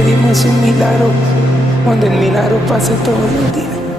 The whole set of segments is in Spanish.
pedimos un milagro, cuando el milagro pase todos los días.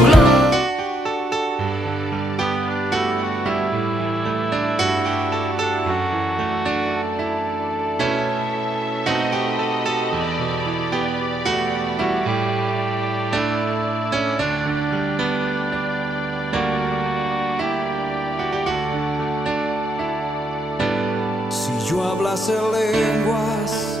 las lenguas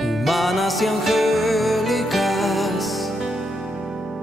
humanas y angélicas.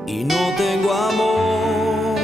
Y no tengo amor,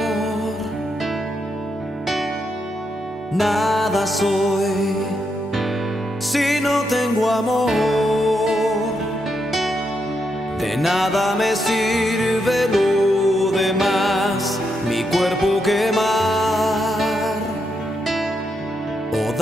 nada soy si no tengo amor, de nada me sirve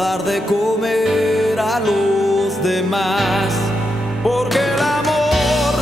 de comer a los demás. Porque el amor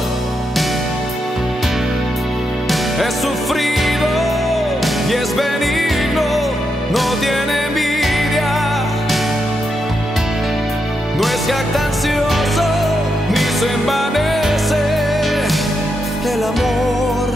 es sufrido y es benigno, no tiene envidia, no es jactancioso ni se envanece. El amor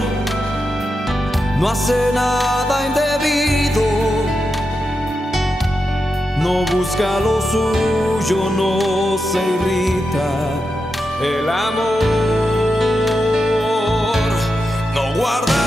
no hace nada en no busca lo suyo, no se irrita. El amor no guarda.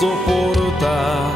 soporta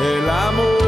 el amor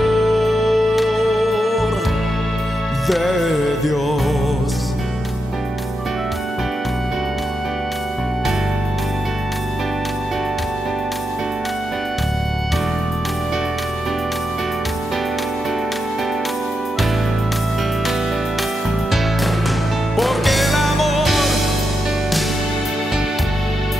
de Dios.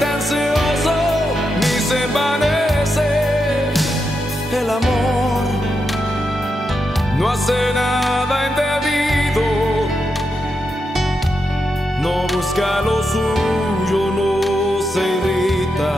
sentencioso ni se envanece el amor. No hace nada indebido, no busca lo suyo, no se irrita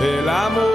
el amor.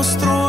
остров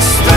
lost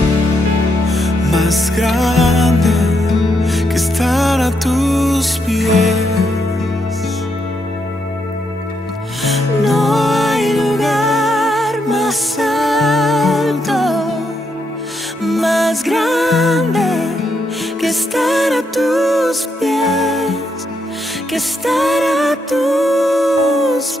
estar a tus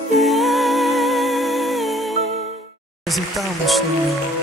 pies.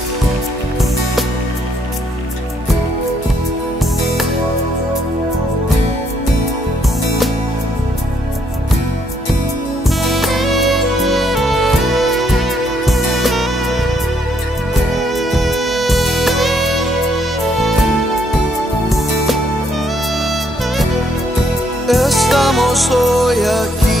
soy aquí.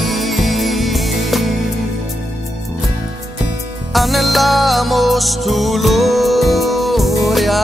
Anhelamos tu gloria.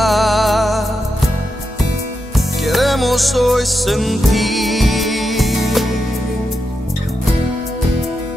Queremos hoy sentir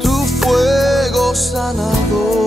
tu fuego sanador.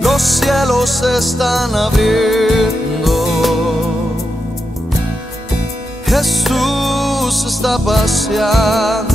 Los cielos están abiertos Jesús está paseando,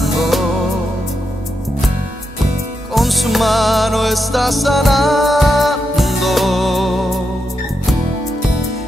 con su mano está sanando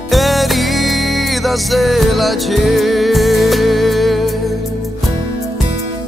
heridas de laje.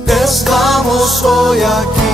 Estamos hoy aquí.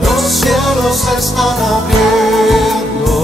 Los cielos están abriendo.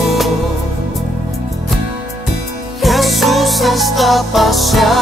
Jesús está paseando.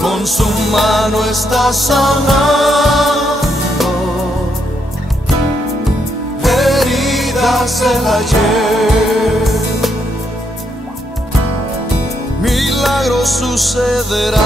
Con su mano está sanando. Heridas se la lleva. milagro sucederá.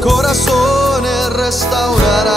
Corazones restaurarás.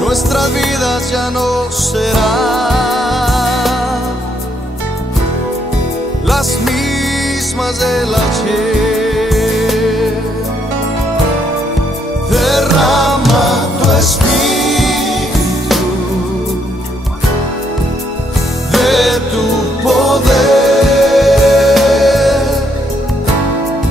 Nuestras vidas ya no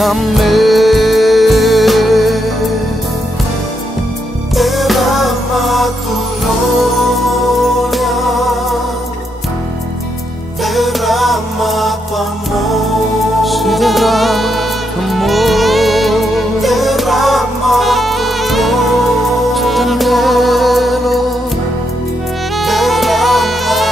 ทำมือ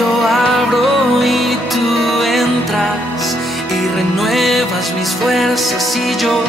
yo abro y tú entras y renuevas mis fuerzas y yo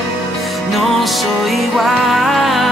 no soy igual.